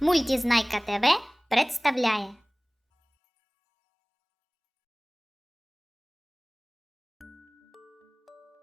Мультізнайка ТВ представляє.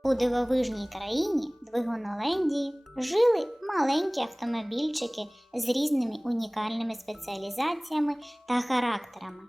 У дивовижній країні Двигунолендії жили маленькі автомобільчики з різними унікальними спеціалізаціями та характерами.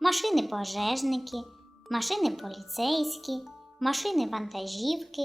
Машини пожежники, машини поліцейські, машини вантажівки,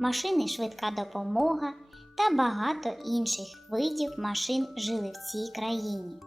машини швидка допомога та багато інших видів машин жили в цій країні.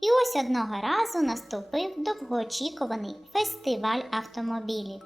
І ось одного разу наступив довгоочікуваний фестиваль автомобілів.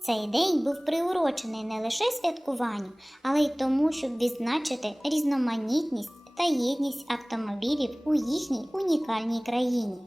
Цей день був приурочений не лише святкуванню, але й тому, щоб відзначити різноманітність та єдність автомобілів у їхній унікальній країні.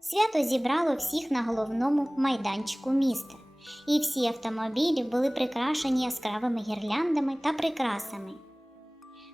Свято зібрало всіх на головному майданчику міста, і всі автомобілі були прикрашені яскравими гірляндами та прикрасами.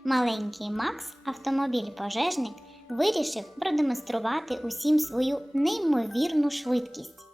Маленький Макс, автомобіль-пожежник, вирішив продемонструвати усім свою неймовірну швидкість.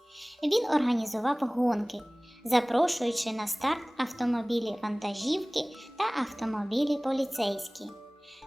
Він організував гонки, запрошуючи на старт автомобілі вантажівки та автомобілі поліцейські.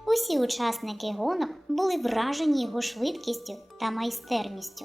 Усі учасники гонок були вражені його швидкістю та майстерністю,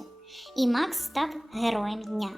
і Макс став героєм дня,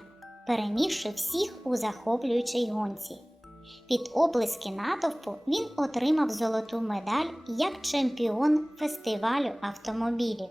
перемігши всіх у захоплюючій гонці. Під оплески натовпу він отримав золоту медаль як чемпіон фестивалю автомобілів.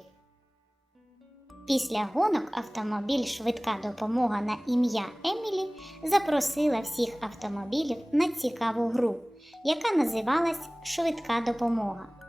Після гонок автомобіль Швидка допомога на ім'я Емілі запросила всіх автомобілів на цікаву гру, яка називалась Швидка допомога.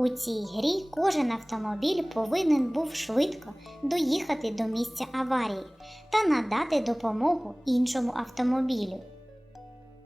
У цій грі кожен автомобіль повинен був швидко доїхати до місця аварії та надати допомогу іншому автомобілю.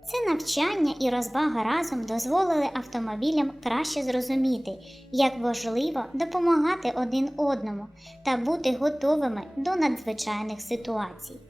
Це навчання і розвага разом дозволили автомобілям краще зрозуміти, як важливо допомагати один одному та бути готовими до надзвичайних ситуацій.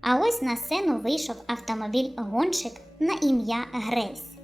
А ось на сцену вийшов автомобіль-гонщик на ім'я Грейс.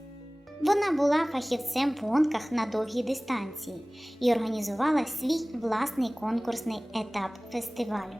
Вона була фахівцем в гонках на довгій дистанції і організувала свій власний конкурсний етап фестивалю.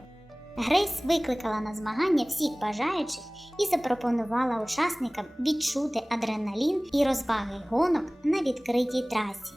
Грейс викликала на змагання всіх бажаючих і запропонувала учасникам відчути адреналін і розваги гонок на відкритій трасі.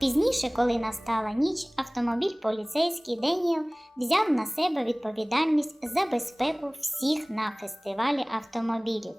Пізніше, коли настала ніч, автомобіль поліцейський Деніел взяв на себе відповідальність за безпеку всіх на фестивалі автомобілів.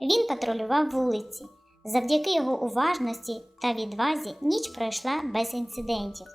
Він патрулював вулиці. Завдяки його уважності та відвазі ніч пройшла без інцидентів.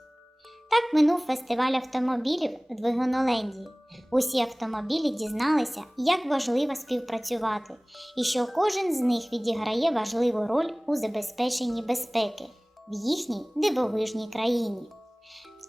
Так минув фестиваль автомобілів в Двигунолендії. Усі автомобілі дізналися, як важливо співпрацювати, і що кожен з них відіграє важливу роль у забезпеченні безпеки в їхній дивовижній країні.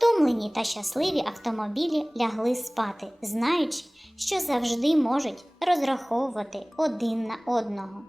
Втомлені та щасливі автомобілі лягли спати, знаючи, що завжди можуть розраховувати один на одного.